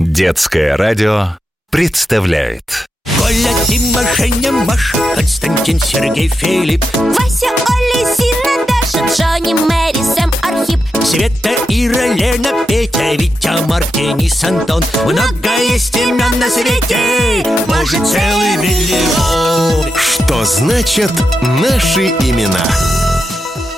Детское радио представляет. Коля, Дима, Женя, Маша, Константин, Сергей, Филипп. Вася, Оля, Зина, Даша, Джонни, Мэри, Сэм, Архип. Света, Ира, Лена, Петя, Витя, Мартинис, Антон Много есть имен на свете, может целый миллион. Что значит наши имена?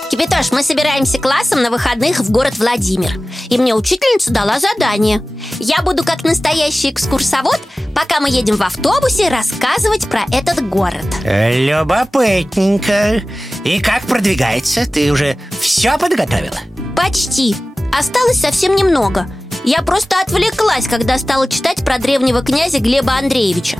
Кипятош, мы собираемся классом на выходных в город Владимир И мне учительница дала задание Я буду как настоящий экскурсовод Пока мы едем в автобусе рассказывать про этот город Любопытненько. И как продвигается? Ты уже все подготовила? Почти Осталось совсем немного Я просто отвлеклась, когда стала читать про древнего князя Глеба Андреевича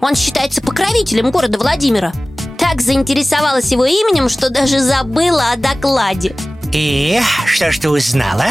Он считается покровителем города Владимира Так заинтересовалась его именем, что даже забыла о докладе И что ж ты узнала?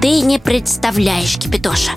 Ты не представляешь, Кипятоша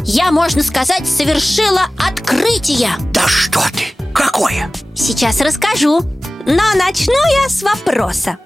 Я, можно сказать, совершила открытие. Да что ты? Какое? Сейчас расскажу Но начну я с вопроса.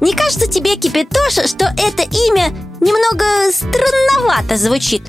Не кажется тебе, Кипятоша, что это имя немного странновато звучит?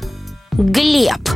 Глеб.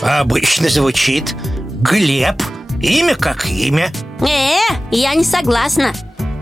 Обычно звучит Глеб Имя как имя. Э, я не согласна.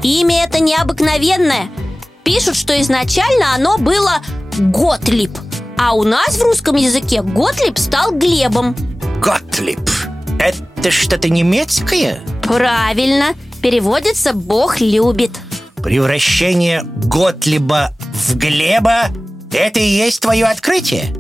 Имя это необыкновенное Пишут, что изначально оно было Готлиб А у нас в русском языке Готлиб стал Глебом Готлиб Это что-то немецкое? Правильно, переводится «Бог любит» Превращение Готлиба в Глеба Это и есть твое открытие?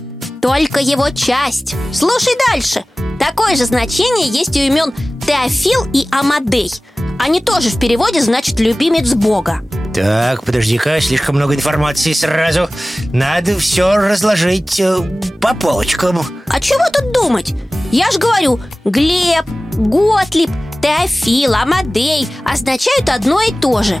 Только его часть. Слушай дальше. Такое же значение есть у имен Теофил и Амадей. Они тоже в переводе значат «любимец Бога» Так, подожди-ка, слишком много информации сразу. Надо все разложить э, по полочкам. А чего тут думать? Я ж говорю, Глеб, Готлиб, Теофил, Амадей означают одно и то же.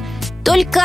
Только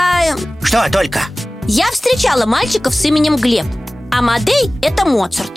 Что только? я встречала мальчиков с именем Глеб. Амадей – это Моцарт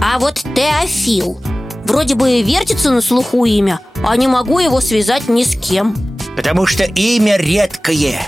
А вот Теофил Вроде бы вертится на слуху имя А не могу его связать ни с кем. Потому что имя редкое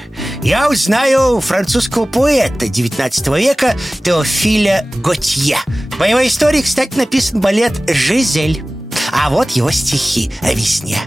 Я узнаю французского поэта 19 века Теофиля Готье. По его истории, кстати, написан балет «Жизель» А вот его стихи о весне.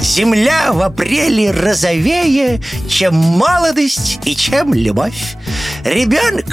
Земля в апреле розовее, чем молодость и чем любовь. Ребенок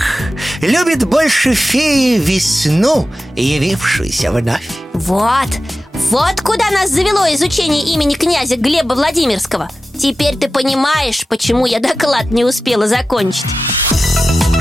любит больше феи весну, явившуюся вновь. Вот, вот куда нас завело изучение имени князя Глеба Владимирского Теперь ты понимаешь, почему я доклад не успела закончить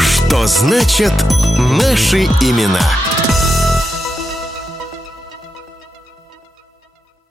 Что значит наши имена?